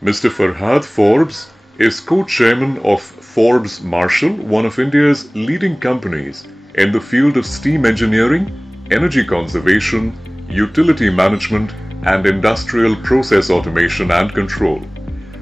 Mr. Farhad Forbes is co-chairman of Forbes Marshall, one of India's leading companies in the field of steam engineering, energy conservation, utility management, and industrial process automation and control.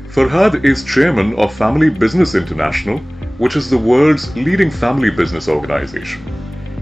Farhad is chairman of Family Business International, which is the world's leading family business organization.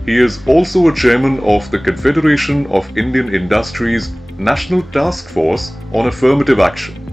He is also a chairman of the Confederation of Indian Industries National Task Force on Affirmative Action.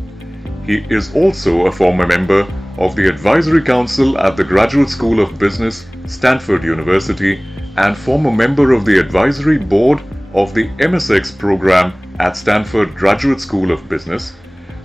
He is also a former member of the Advisory Council at the Graduate School of Business, Stanford University, and former member of the Advisory Board of the MSX program at Stanford Graduate School of Business.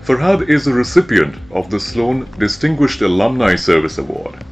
Farhad is a recipient of the Sloan Distinguished Alumni Service Award.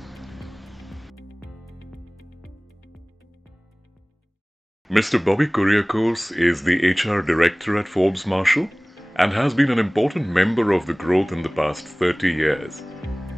Mr. Bobby Kuriakose is the HR Director at Forbes Marshall and has been an important member of the growth in the past 30 years.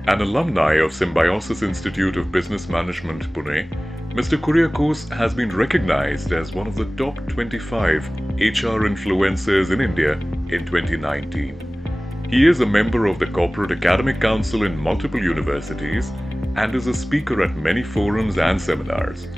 An alumni of Symbiosis Institute of Business Management, Pune, Mr. Kuriakose has been recognized as one of the top 25 HR influencers in India in 2019. He is a member of the Corporate Academic Council in multiple universities and is a speaker at many forums and seminars.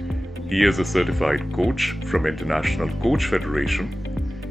He is a certified coach from International Coach Federation.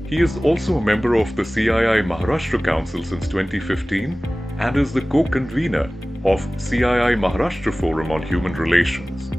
He is also a member of the CII Maharashtra Council since 2015 and is the co-convener of CII Maharashtra Forum on Human Relations.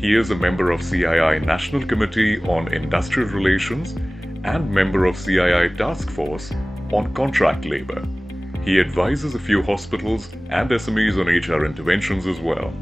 He is a member of CII National Committee on Industrial Relations and member of CII Task Force on Contract Labor. He advises a few hospitals and SMEs on HR interventions as well.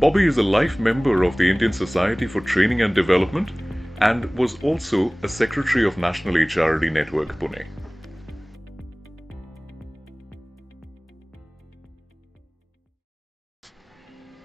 Bobby is a life member of the Indian Society for Training and Development and was also a Secretary of National HRD Network Pune.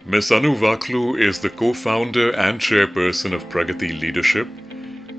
Ms. Anu Wakhlu is the co-founder and chairperson of Pragati Leadership.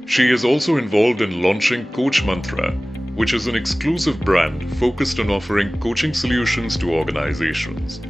She is also involved in launching Coach Mantra, which is an exclusive brand focused on offering coaching solutions to organizations.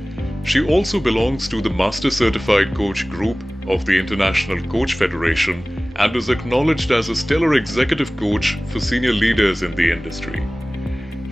She also belongs to the Master Certified Coach Group of the International Coach Federation and is acknowledged as a stellar executive coach for senior leaders in the industry.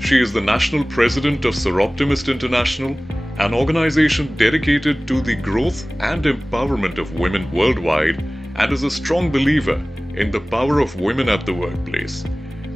She is the national president of Soroptimist International, an organization dedicated to the growth and empowerment of women worldwide, and is a strong believer in the power of women at the workplace.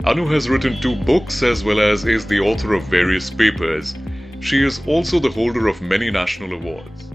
Anu has written two books as well as is the author of various papers. She is also the holder of many national awards.